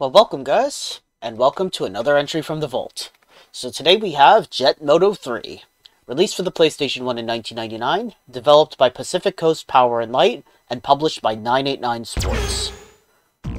Well, welcome guys, and welcome to another entry from the Vault. So today we have Jet Moto 3, released for the PlayStation 1 in 1999, developed by Pacific Coast Power and Light, and published by 989 Sports.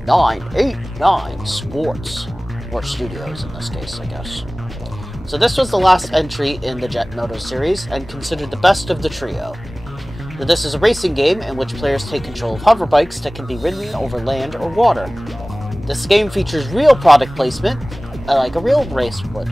989 Sports. Or Studios in this case, I guess. So this was the last entry in the Jet Moto series, and considered the best of the trio. Now, this is a racing game in which players take control of hover bikes that can be ridden over land or water. This game features real product placement, uh, like a real race would.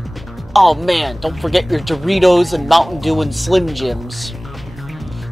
Oh man, don't forget your Doritos and Mountain Dew and Slim Jims.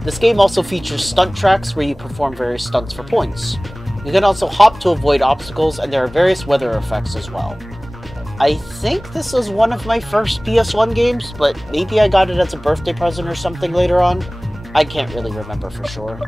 This game also features stunt tracks where you perform various stunts for points. You can also hop to avoid obstacles, and there are various weather effects as well. I think this was one of my first PS1 games, but maybe I got it as a birthday present or something later on. I can't really remember for sure.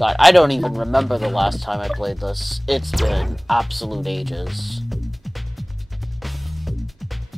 God, I don't even remember the last time I played this. It's been absolute ages.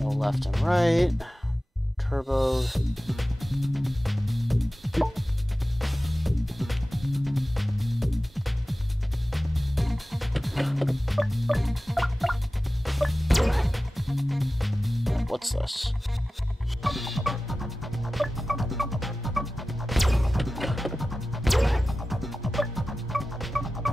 No left and right. Turbo. What's this?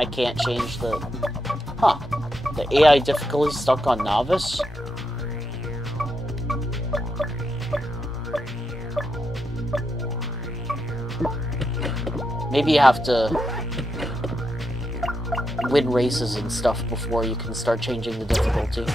I can't change the... Huh. The AI difficulty stuck on Novice? Maybe you have to win races and stuff before you can start changing the difficulty.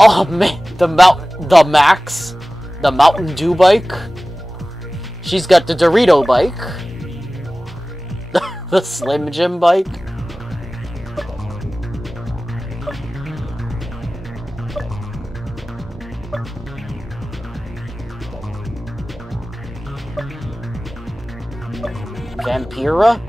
Oh man, the mount, the Max, the Mountain Dew bike. She's got the Dorito bike, the Slim Jim bike. Vampira?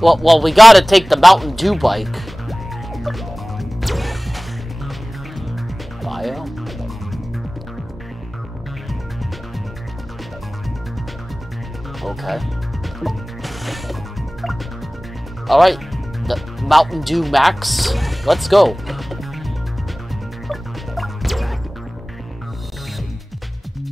Well, well, we gotta take the Mountain Dew bike. Okay. Alright, the Mountain Dew Max. Let's go.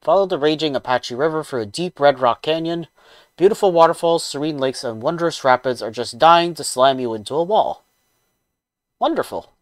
Follow the raging Apache River through a deep red rock canyon. Beautiful waterfalls, serene lakes, and wondrous rapids are just dying to slam you into a wall. Wonderful.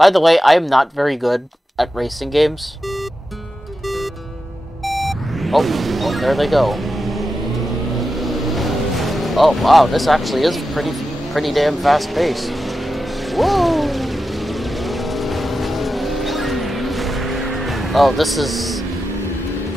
By the way, I am not very good at racing games. Oh, oh there they go. Oh wow, this actually is pretty pretty damn fast pace. Whoa! Oh, this is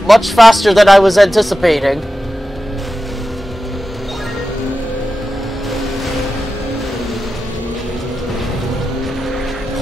much faster than I was anticipating.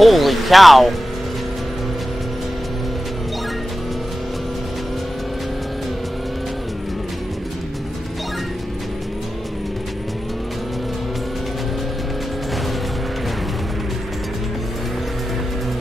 Holy cow!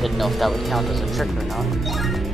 Didn't know if that would count as a trick or not.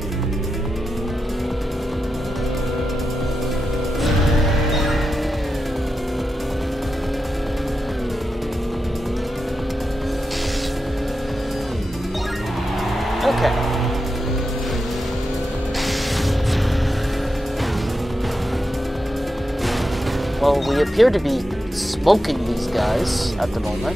Appear to be smoking these guys at the moment.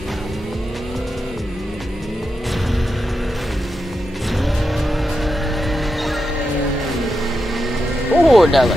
Oh, Nelly.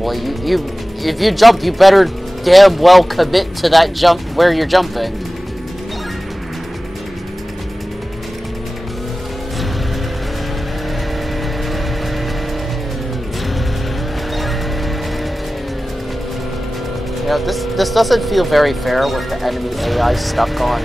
Well, you, you, if you jump, you better damn well commit to that jump where you're jumping. This doesn't feel very fair with the enemy AI stuck on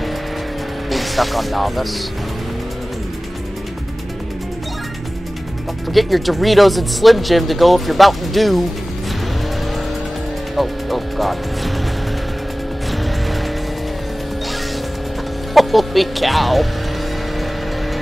being stuck on novice. Don't forget your Doritos and Slim Jim to go if you're about to do. Oh, oh god. Holy cow.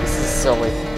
This is silly.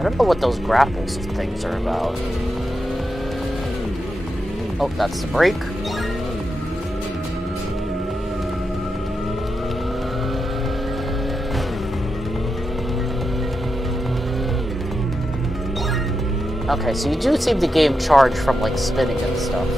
I don't know what those grapples things are about. Oh, that's the brake. Okay, so you do seem to gain charge from, like, spinning and stuff.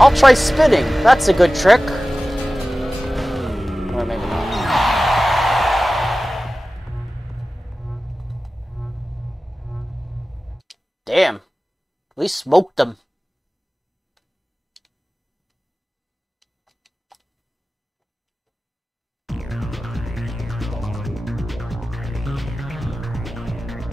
I'll try spinning! That's a good trick! We smoked them.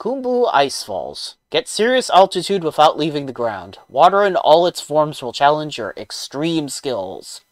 Khumbu Ice Falls. Get serious altitude without leaving the ground. Water in all its forms will challenge your extreme skills.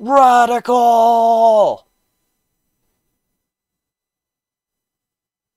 Radical!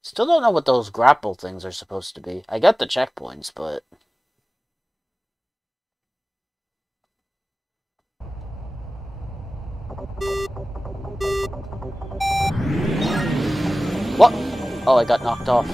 Still don't know what those grapple things are supposed to be. I got the checkpoints, but... What? Oh, I got knocked off.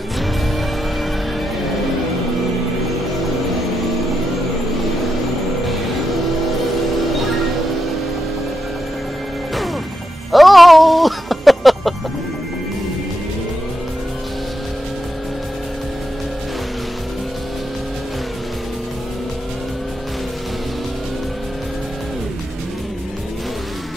Oh!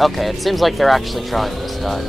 Okay, it seems like they're actually trying this time.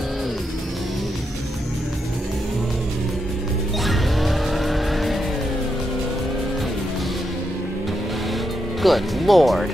Good lord.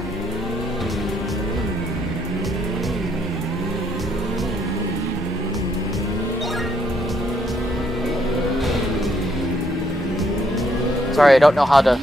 Sorry, I don't know how to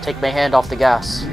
take my hand off the gas.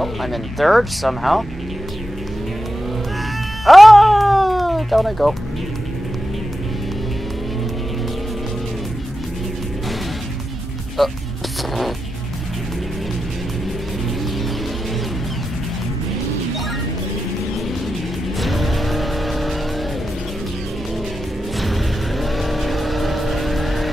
Oh, I'm in third somehow. Oh, down I go.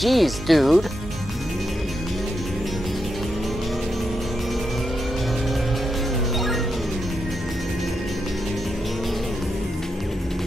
Jeez, dude.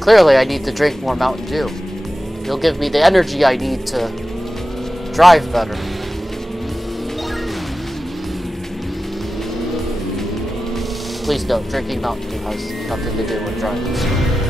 Clearly, I need to drink more Mountain Dew. It'll give me the energy I need to drive better. Please don't. Drinking Mountain Dew has nothing to do with driving.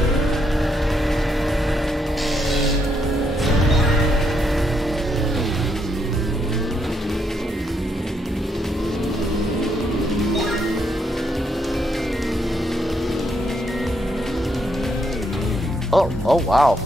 Oh, oh wow.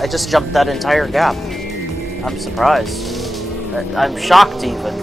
I just jumped that entire gap. I'm surprised. I'm shocked even.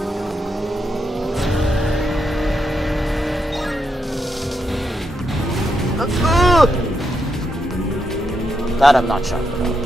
That I'm not shocked about.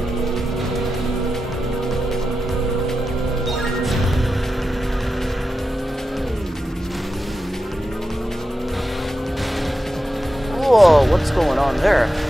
Whoa, what's going on there?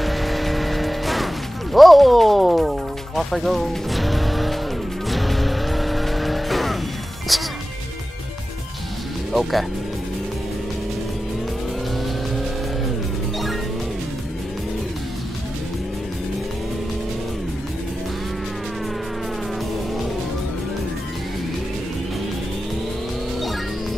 Whoa! Off I go. okay.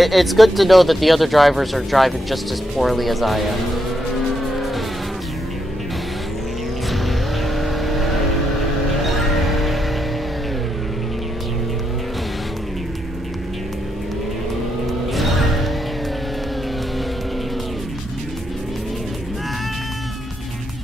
it, it's good to know that the other drivers are driving just as poorly as I am.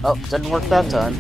Oh, didn't work that time.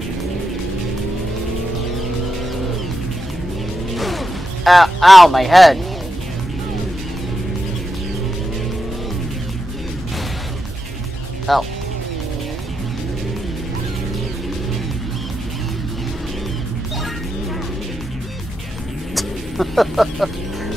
Ow, ow, my head. Ow.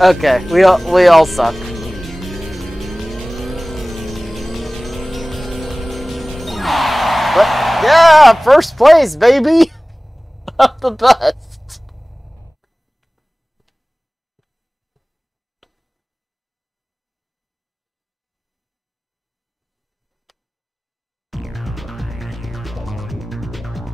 okay, we all we all suck. But yeah, first place, baby. the best.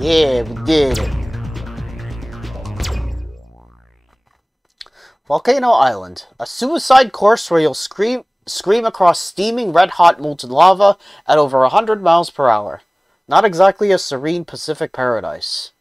Yeah, we did it. Volcano Island. A suicide course where you'll scream, scream across steaming red-hot molten lava at over 100 miles per hour. Not exactly a serene Pacific paradise.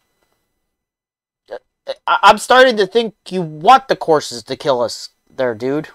Uh, I I'm starting to think you want the courses to kill us there, dude.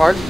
Pardon?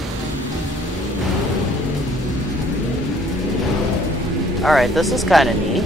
Alright, this is kind of neat.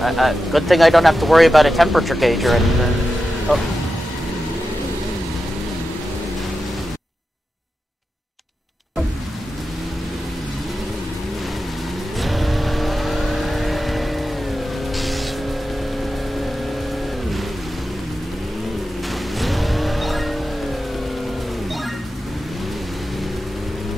Uh, uh, good thing I don't have to worry about a temperature gauge or anything.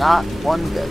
Not one bit.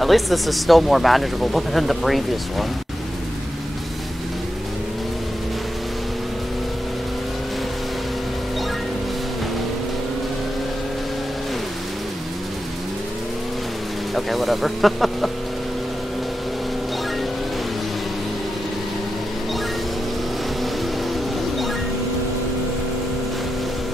At least this is still more manageable than the previous one. Okay, whatever.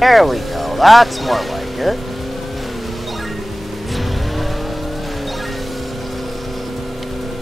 There we go. That's more like it.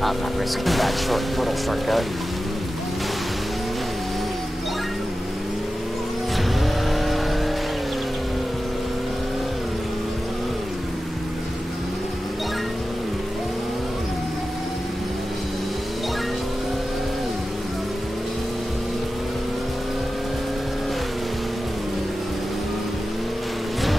I'm not risking that short little shortcut.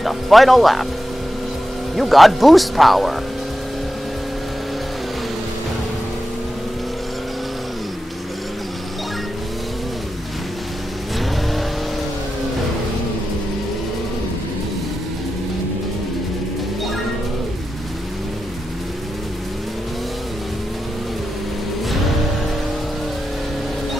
The final lap. You got boost power.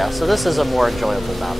Yeah, so this is a more enjoyable map.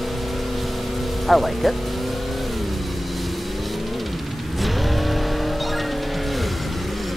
I like it.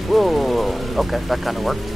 Whoa, okay, that kind of worked.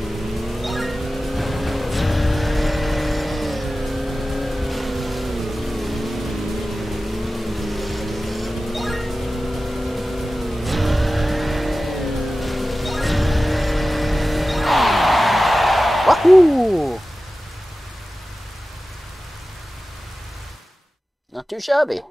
Too shabby.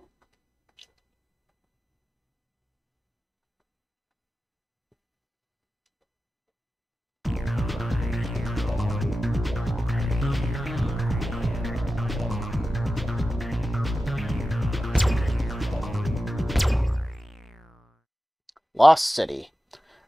Lost City.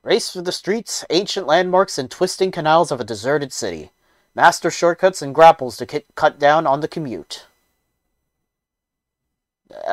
Race through the streets, ancient landmarks, and twisting canals of a deserted city. Master shortcuts and grapples to cut down on the commute.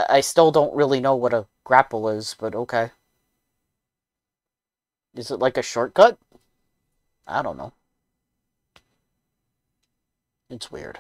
I still don't really know what a grapple is, but okay. Is it like a shortcut? I don't know. It's weird.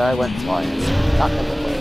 I went in a good way.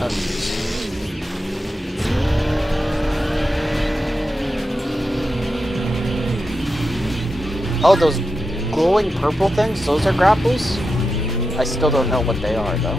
Oh. Oh, those glowing purple things, those are grapples? I still don't know what they are, though.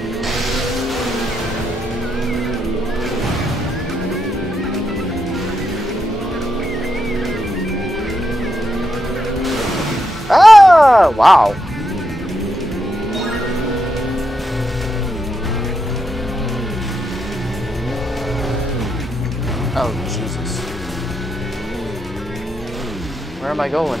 Am I going?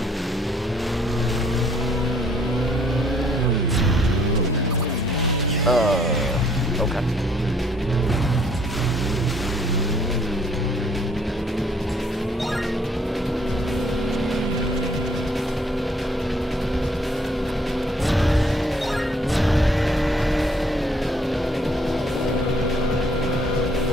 Uh, okay.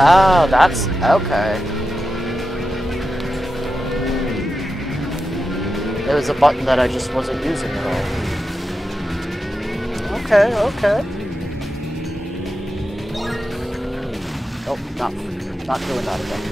Oh, that's okay. It was a button that I just wasn't using at all. Okay, okay. Oh, not, not doing that again.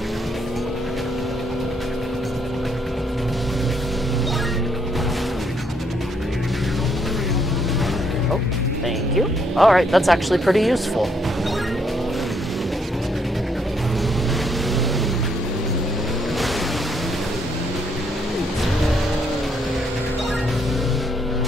Oh, thank you. Alright, that's actually pretty useful.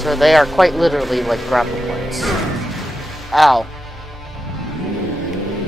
So they are quite literally like grapple points. Ow.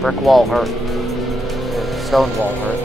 Brick wall hurt. Stone wall hurt.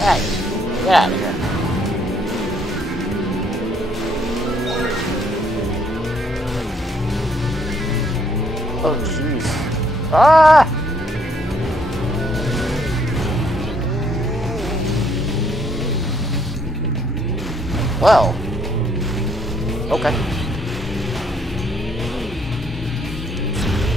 Hey, get out of here. Oh, jeez. Ah! Well. Okay.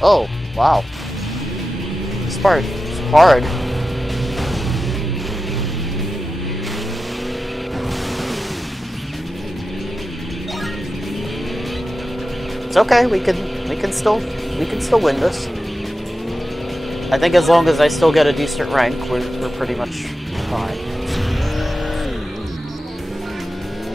Oh, wow. This part is hard. It's okay. We can we can still we can still win this. I think as long as I still get a decent rank, we're we're pretty much Ooh,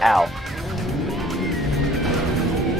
ow.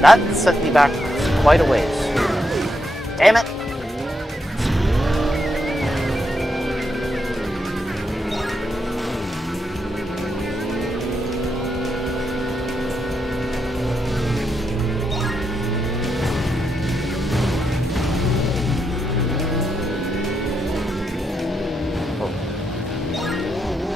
That sent me back quite a ways. Damn it!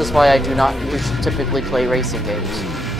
This is why I do not typically play racing games.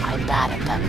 I'm bad at them.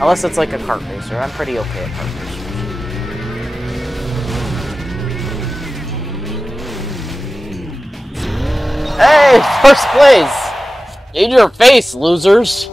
Unless it's like a kart racer. I'm pretty okay at kart racers. Hey! First place! In your face, losers!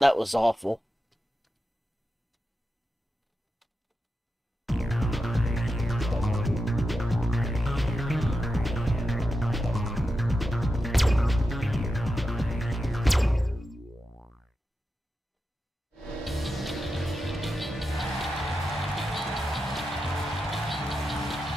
That was awful.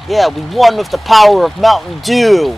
Yeah, we won with the power of Mountain Dew!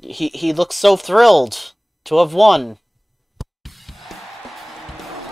He, he looks so thrilled to have won.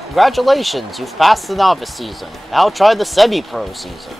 Congratulations, you've passed the novice season. Now try the semi-pro season.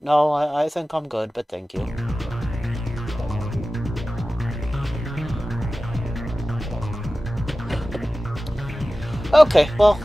No, I, I think I'm good, but thank you. Okay, well,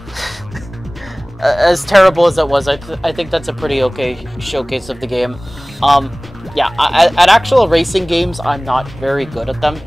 as terrible as it was, I, th I think that's a pretty okay showcase of the game. Um, yeah, I, at actual racing games, I'm not very good at them,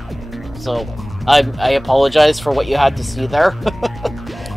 so I, I apologize for what you had to see there.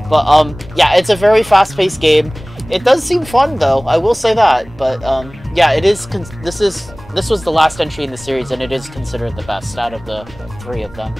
but um, yeah, it's a very fast-paced game. It does seem fun, though. I will say that. But um, yeah, it is. this is this was the last entry in the series, and it is considered the best out of the three of them.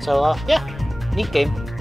So uh, yeah, neat game.